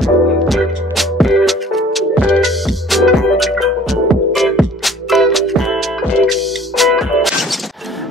Hey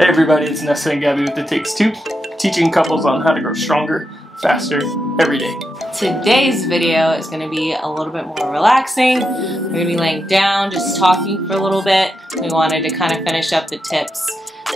everybody, it's Nessa and Gabby with It Takes Two, teaching couples on how to grow stronger, faster, every day. Today's video is going to be a little bit more relaxing. We're going to be laying down, just talking for a little bit. We wanted to kind of finish up the tips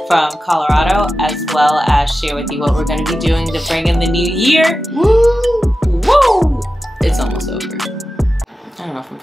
from Colorado as well as share with you what we're going to be doing to bring in the new year. Woo!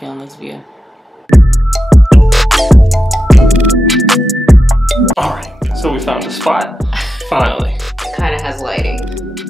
I don't know if I'm feeling this view. Alright, so we found a spot, finally. Kind of has lighting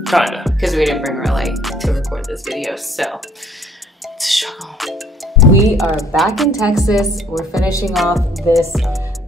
Kinda. because we didn't bring our light to record this video, so it's a struggle. We are back in Texas. We're finishing off this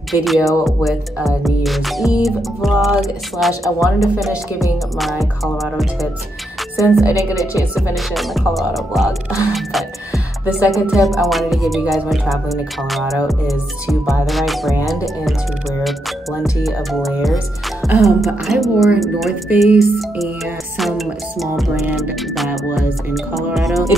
video with a New Year's Eve vlog slash I wanted to finish giving my Colorado tips since I didn't get a chance to finish it in the Colorado vlog. but the second tip I wanted to give you guys when traveling to Colorado is to buy the right brand and to wear plenty of layers. Um, but I wore North Face and some small brand that was in Colorado. It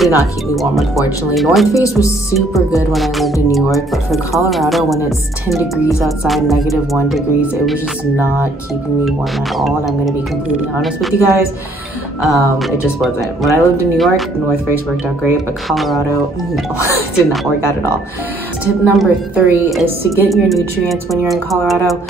did not keep me warm, unfortunately. North Face was super good when I lived in New York, but for Colorado, when it's 10 degrees outside, negative one degrees, it was just not keeping me warm at all. And I'm gonna be completely honest with you guys. Um, it just wasn't. When I lived in New York, North Face worked out great, but Colorado, no, did not work out at all. Tip number three is to get your nutrients when you're in Colorado.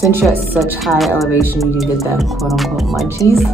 Since you're at such high elevation, you can get them quote unquote munchies.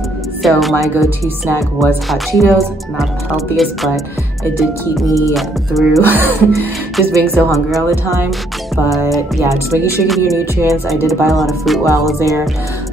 So my go-to snack was hot Cheetos, not the healthiest, but it did keep me through just being so hungry all the time. But yeah, just making sure you get your nutrients. I did buy a lot of fruit while I was there,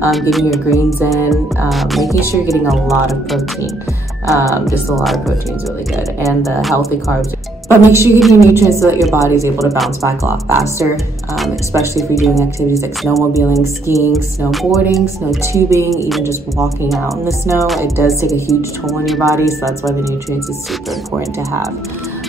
um, getting your greens in, um, making sure you're getting a lot of protein. Um, just a lot of protein is really good and the healthy carbs. But make sure you get your nutrients so that your body is able to bounce back a lot faster, um, especially if you're doing activities like snowmobiling, skiing, snowboarding, snow tubing, even just walking out in the snow. It does take a huge toll on your body, so that's why the nutrients is super important to have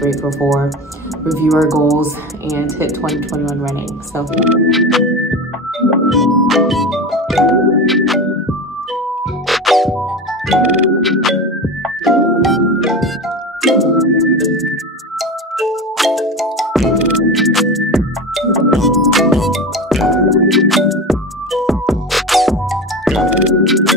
right before review our goals and hit 2021 running. So.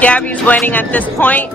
Gabby's winning at this point.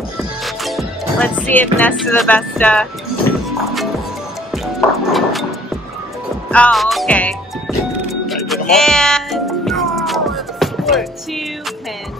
Let's see if Nessa the best. Uh... Oh, okay. And two pin.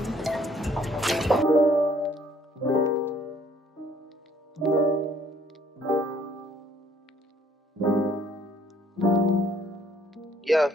Yeah.